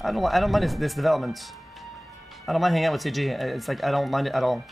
I don't I don't mind this, this development. I don't mind hanging out with CG. It's like I don't mind it at all.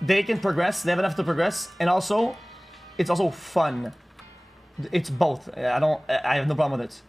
They can progress. They have enough to progress, and also, it's also fun. It's both. I don't. I have no problem with it.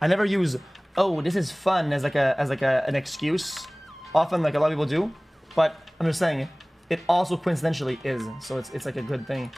I never use oh this is fun as like a as like a, an excuse. Often like a lot of people do, but I'm just saying it also coincidentally is. So it's it's like a good thing.